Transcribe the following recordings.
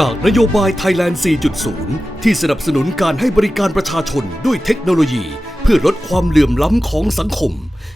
จากนโยบาย Thailand 4.0 ที่สนับสนุนการให้บริการประชาชนด้วยเทคโนโลยี เพื่อลดความเหลื่อมล้ำของสังคม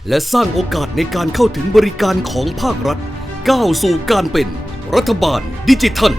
และสร้างโอกาสในการเข้าถึงบริการของภาครัฐ ก้าวสู่การเป็นรัฐบาลดิจิทัล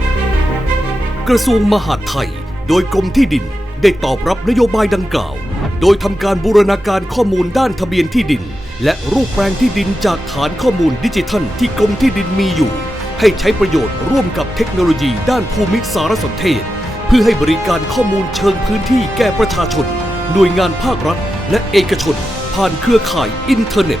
กระทรวงมหาดไทย โดยกรมที่ดินได้ตอบรับนโยบายดังกล่าว โดยทำการบูรณาการข้อมูลด้านทะเบียนที่ดิน และรูปแปลงที่ดินจากฐานข้อมูลดิจิทัลที่กรมที่ดินมีอยู่ ให้ใช้ประโยชน์ร่วมกับเทคโนโลยีด้านภูมิสารสนเทศ เพื่อให้บริการข้อมูลเชิงพื้นที่แก่ประชาชน หน่วยงานภาครัฐ และเอกชน ผ่านเครือข่ายอินเทอร์เน็ต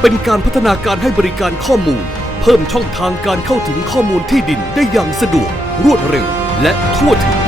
เป็นการพัฒนาการให้บริการข้อมูล เพิ่มช่องทางการเข้าถึงข้อมูลที่ดินได้อย่างสะดวก รวดเร็ว และทั่วถึง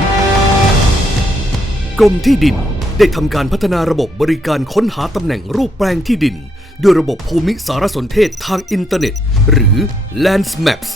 กรมที่ดิน ได้ทำการพัฒนาระบบบริการค้นหาตำแหน่งรูปแปลงที่ดิน ด้วยระบบภูมิสารสนเทศทางอินเทอร์เน็ต หรือ Lands Maps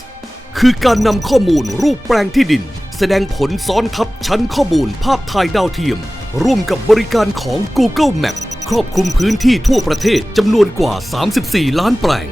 คือการนำข้อมูลรูปแปลงที่ดิน แสดงผลซ้อนทับชั้นข้อมูลภาพถ่ายดาวเทียม ร่วมกับบริการของ Google Map ครอบคลุมพื้นที่ทั่วประเทศจำนวนกว่า 34 ล้านแปลง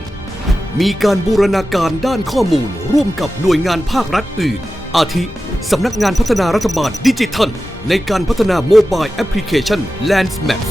มีการบูรณาการด้านข้อมูลร่วมกับหน่วยงานภาครัฐอื่น อาทิ สำนักงานพัฒนารัฐบาลดิจิทัล ในการพัฒนาโมบายแอปพลิเคชัน Lands Maps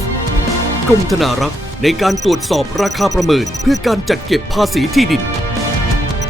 กรมธนารักษ์ในการตรวจสอบราคาประเมิน เพื่อการจัดเก็บภาษีที่ดิน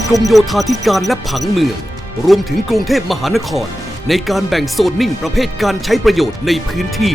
กรมโยธาธิการและผังเมือง รวมถึงกรุงเทพมหานคร ในการแบ่งโซนนิ่งประเภทการใช้ประโยชน์ในพื้นที่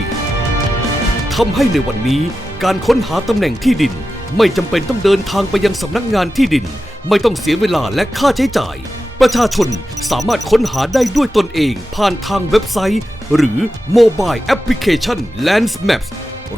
ทำให้ในวันนี้การค้นหาตำแหน่งที่ดิน ไม่จำเป็นต้องเดินทางไปยังสำนักงานที่ดิน ไม่ต้องเสียเวลาและค่าใช้จ่าย ประชาชนสามารถค้นหาได้ด้วยตนเองผ่านทางเว็บไซต์ หรือโมบายแอปพลิเคชัน Lands Maps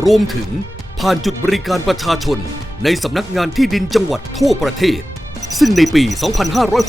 รวมถึงผ่านจุดบริการประชาชน ในสำนักงานที่ดินจังหวัดทั่วประเทศ ซึ่งในปี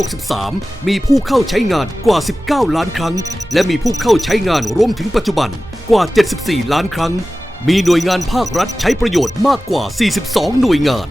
2563 มีผู้เข้าใช้งานกว่า 19 ล้านครั้ง และมีผู้เข้าใช้งานรวมถึงปัจจุบันกว่า 74 ล้านครั้ง มีหน่วยงานภาครัฐใช้ประโยชน์มากกว่า 42 หน่วยงาน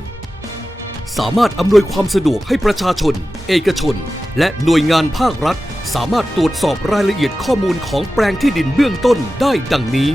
สามารถอำนวยความสะดวกให้ประชาชน เอกชน และหน่วยงานภาครัฐ สามารถตรวจสอบรายละเอียดข้อมูลของแปลงที่ดินเบื้องต้นได้ดังนี้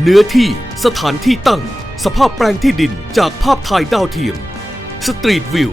เนื้อที่ สถานที่ตั้ง สภาพแปลงที่ดินจากภาพถ่ายดาวเทียม สตรีทวิว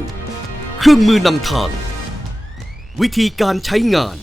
เครื่องมือนำทาง วิธีการใช้งาน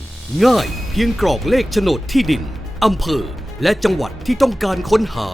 ง่ายเพียงกรอกเลขโฉนดที่ดินอำเภอ และจังหวัดที่ต้องการค้นหา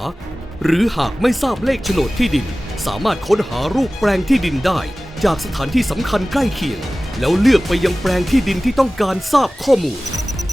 หรือหากไม่ทราบเลขโฉนดที่ดิน สามารถค้นหารูปแปลงที่ดินได้ จากสถานที่สำคัญใกล้เคียง แล้วเลือกไปยังแปลงที่ดินที่ต้องการทราบข้อมูล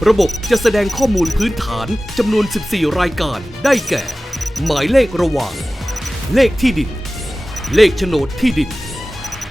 ระบบจะแสดงข้อมูลพื้นฐานจำนวน 14 รายการได้แก่ หมายเลขระหว่าง เลขที่ดิน เลขโฉนดที่ดิน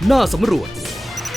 หน้าสำรวจ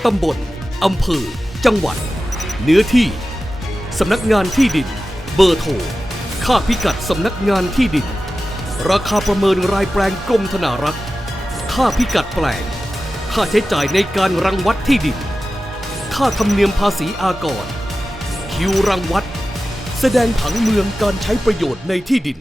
ตำบลอำเภอ จังหวัด เนื้อที่ สำนักงานที่ดิน เบอร์โทร ค่าพิกัดสำนักงานที่ดิน ราคาประเมินรายแปลงกรมธนารักษ์ ค่าพิกัดแปลง ค่าใช้จ่ายในการรังวัดที่ดิน ค่าธรรมเนียมภาษีอากร คิวรังวัด แสดงผังเมืองการใช้ประโยชน์ในที่ดิน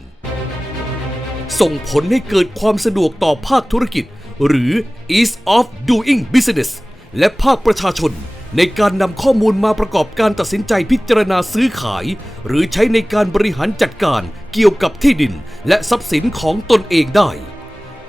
ส่งผลให้เกิดความสะดวกต่อภาคธุรกิจ หรือ ease of doing business และภาคประชาชน ในการนำข้อมูลมาประกอบการตัดสินใจพิจารณาซื้อขาย หรือใช้ในการบริหารจัดการเกี่ยวกับที่ดิน และทรัพย์สินของตนเองได้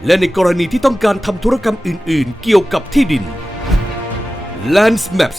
และในกรณีที่ต้องการทำธุรกรรมอื่น ๆ เกี่ยวกับที่ดิน Lands Maps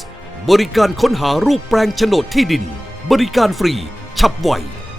บริการค้นหารูปแปลงโฉนดที่ดิน บริการฟรี ฉับไว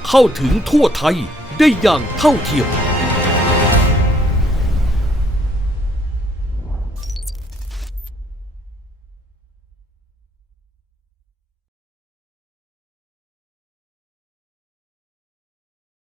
เข้าถึงทั่วไทยได้อย่างเท่าเทียม